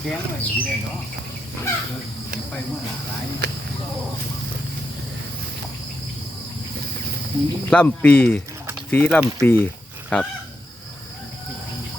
แข็งเลยที่ได้เนาะไปเมื่อหลายล่ำปีฟีล่ำปีครับ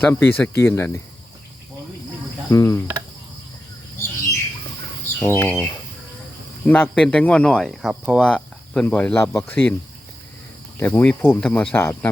ล่ำปีสกีนอะนี่อืมโอ้มักเป็นแต่ง้อหน่อยครับ เพราะว่าเพิ่อนบ่ได้รับวัคซีน แต่บ่มีภูมิธรรมศาสตร์น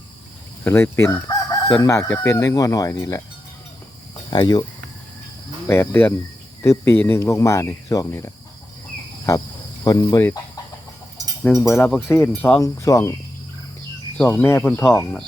ำก็เลยเป็น ส่วนมากจะเป็นได้ง้อหน่อยนี่แหละ อายุ แปดเดือนหรือปีหนึ่งลงมานี่ช่วงนี้แหละครับคนบริตหนึ่งบริรับวัคซีนสองช่วงช่วงแม่พิ่นทองนะ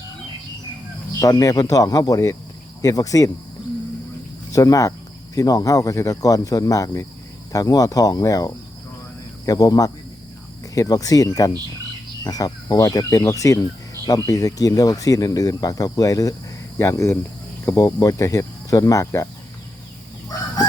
ตอนแม่พิ่นทองเฮาบ่ได้เฮ็ดวัคซีน ส่วนมากพี่น้องเฮาเกษตรกรส่วนมากนี่ถ้างัวท้องแล้วจะบ่มักเฮ็ดวัคซีนกันนะครับ เพราะว่าจะเป็นวัคซีนลำปีสกินหรือวัคซีนอื่นๆ ปากเท้าเปื่อยหรืออย่างอื่นก็บ่บ่จะเฮ็ดส่วนมากจะ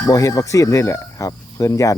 บ่เฮ็ดวัคซีนนี่แหละครับ เพิ่นยัน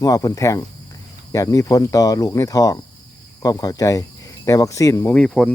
งัวเพิ่นแทงยันมีผลต่อลูกในท้องความเข้าใจ แต่วัคซีนบ่มีผล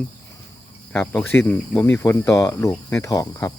ครับวัคซีนบ่มีผลต่อลูกในท้องครับ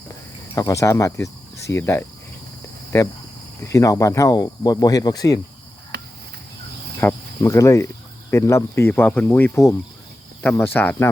เขาก็สามารถที่ฉีดได้แต่พี่น้องบ้านเฮาบ่บ่เฮ็ดวัคซีน ครับ มันก็เลยเป็นลำปีพราะว่าเพิ่นมุ้ยภูมิธรรมศาสตร์นํ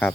ครับ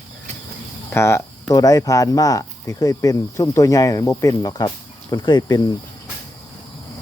ถ้าตัวใดผ่านมาที่เคยเป็นซุ่มตัวใหญ่น่ะบ่เป็นหรอกครับเพิ่นเคยเป็น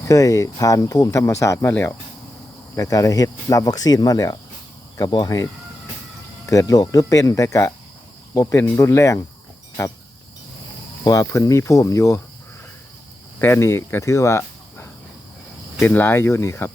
เคยผ่านภูมิธรรมศาสตร์มาแล้ว แล้วก็ได้เฮ็ดรับวัคซีนมาแล้วก็บ่ให้เกิดโรคหรือเป็นแต่ก็บ่เป็นรุนแรงครับเพราะว่าเพิ่นมีภูมิอยู่แต่นี่ก็ถือว่าเป็นร้ายอยู่นี่ครับ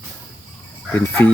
เป็นฝี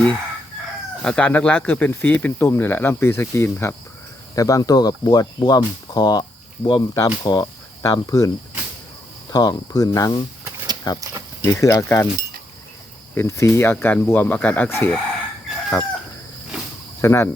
อาการหลักคือเป็นฝีเป็นตุ่มนี่แหละลำปีสกรีนครับ แต่บางตัวกับบวดบวมคอบวมตามคอตามพื้นท้องพื้นหนังครับ นี่คืออาการเป็นฝีอาการบวมอาการอักเสบครับฉะนั้น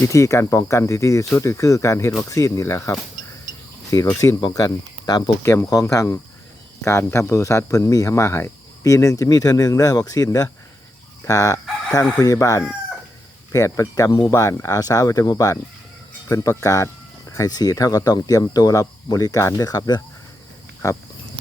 วิธีการป้องกันที่ดีที่สุดก็คือการเฮ็ดวัคซีนนี่แหละครับฉีดวัคซีนป้องกันตามโปรแกรมของทางการทำบริษัทเพิ่นมีให้มาให้ปีหนึ่งจะมีเทื่อหนึงเด้อวัคซีนเด้อถ้าทางพยาบาลแพทย์ประจำหมู่บ้าน อาสาประจำหมู่บ้านเพิ่นประกาศให้ฉีดเท่าก็ต้องเตรียมตัวรับบริการเด้อครับเด้อ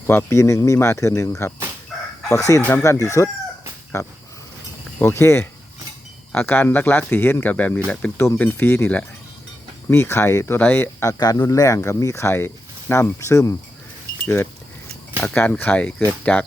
ว่าปีหนึ่งมีมาเทื่อหนึ่งครับ วัคซีนสำคัญที่สุดครับ โอเค อาการลักๆที่เห็นกับแบบนี้แหละ เป็นตุ่มเป็นฟีนี่แหละ มีไข่ตัวใดอาการรุนแรงกับมีไข่น้ำซึม เกิดอาการไข่เกิดจาก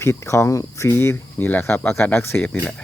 พิษของฟีนี่แหละครับ อาการอักเสบนี่แหละ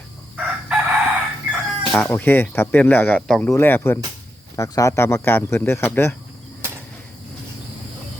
อะโอเค ถ้าเป็นแล้วก็ต้องดูแลเพิ่อนรักษาตามอาการเพิ่อนเด้อครับเด้อ